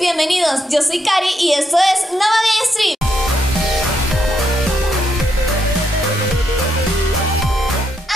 bienvenidos. Yo soy Cari y esto es Nova Game Stream.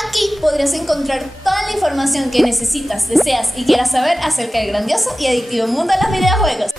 Aquí podrás encontrar toda la información que necesitas, deseas y quieras saber acerca del grandioso y adictivo mundo de los videojuegos.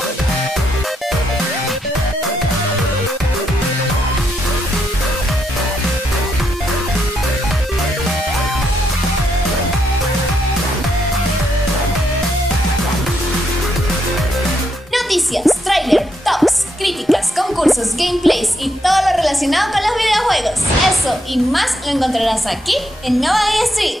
Noticias, trailer, tops, críticas, concursos, gameplays y todo lo relacionado con los videojuegos. Eso y más lo encontrarás aquí en Nova Street.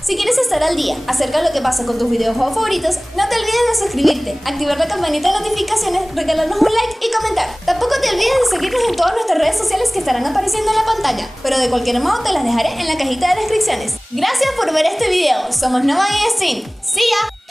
Si quieres estar al día acerca de lo que pasa con tus videojuegos favoritos, no te olvides de suscribirte, activar la campanita de notificaciones, regalarnos un like y comentar. Tampoco te olvides de seguirnos en todas nuestras redes sociales que estarán apareciendo en la pantalla, pero de cualquier modo te las dejaré en la cajita de descripciones. Gracias por ver este video, somos Nova Stream. ¡See ya!